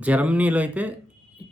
జర్మనీలో అయితే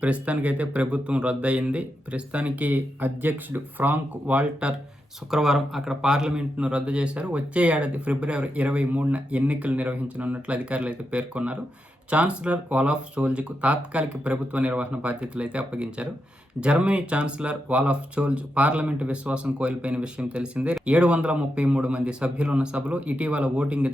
ప్రస్తుతానికైతే ప్రభుత్వం రద్దయింది. ప్రస్తుతానికి అధ్యక్షుడు ఫ్రాంక్ వాల్టర్ శుక్రవారం అక్కడ పార్లమెంట్ను రద్దు చేశారు. వచ్చే ఏడాది ఫిబ్రవరి ఇరవై మూడున ఎన్నికలు నిర్వహించనున్నట్లు అధికారులు అయితే పేర్కొన్నారు. ఛాన్సలర్ వాలాఫ్ సోల్జ్కు తాత్కాలిక ప్రభుత్వ నిర్వహణ బాధ్యతలు అయితే అప్పగించారు. Germany chancellor Olaf Scholz parliament విశ్వాసం కోల్పోయిన విషయం తెలిసిందే. ఏడు వందల ముప్పై మూడు మంది సభ్యులున్న సభలో ఇటీవల ఓటింగ్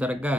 జరగగా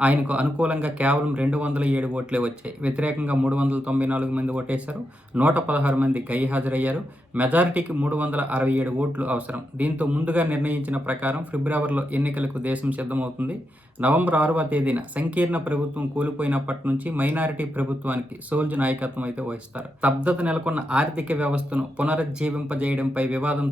ఆయనకు అనుకూలంగా కేవలం రెండు వందల ఏడు ఓట్లే వచ్చాయి. వ్యతిరేకంగా మూడు వందల తొంభై నాలుగు మంది ఓటేశారు. నూట పదహారు మంది గైహాజరయ్యారు. మెజారిటీకి మూడు వందల అరవై ఏడు ఓట్లు అవసరం. దీంతో ముందుగా నిర్ణయించిన ప్రకారం ఫిబ్రవరిలో ఎన్నికలకు దేశం సిద్ధమవుతుంది. నవంబర్ ఆరవ తేదీన సంకీర్ణ ప్రభుత్వం కూలిపోయినప్పటి నుంచి మైనారిటీ ప్రభుత్వానికి సోల్జ్ నాయకత్వం అయితే వహిస్తారు. స్తబ్దత నెలకొన్న ఆర్థిక వ్యవస్థను పునరుజ్జీవింపజేయడంపై వివాదం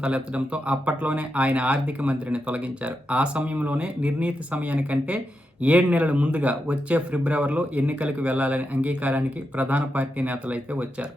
తలెత్తడంతో అప్పట్లోనే ఆయన ఆర్థిక మంత్రిని తొలగించారు. ఆ సమయంలోనే నిర్ణీత సమయానికంటే ఏడు నెలల ముందుగా వచ్చే ఫిబ్రవరిలో ఎన్నికలకు వెళ్ళాలనే అంగీకారానికి ప్రధాన పార్టీ నేతలు అయితే వచ్చారు.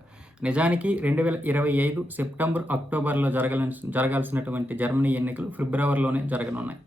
నిజానికి రెండు వేల ఇరవై ఐదు సెప్టెంబర్ అక్టోబర్లో జరగాలని జరగాల్సినటువంటి జర్మనీ ఎన్నికలు ఫిబ్రవరిలోనే జరగనున్నాయి.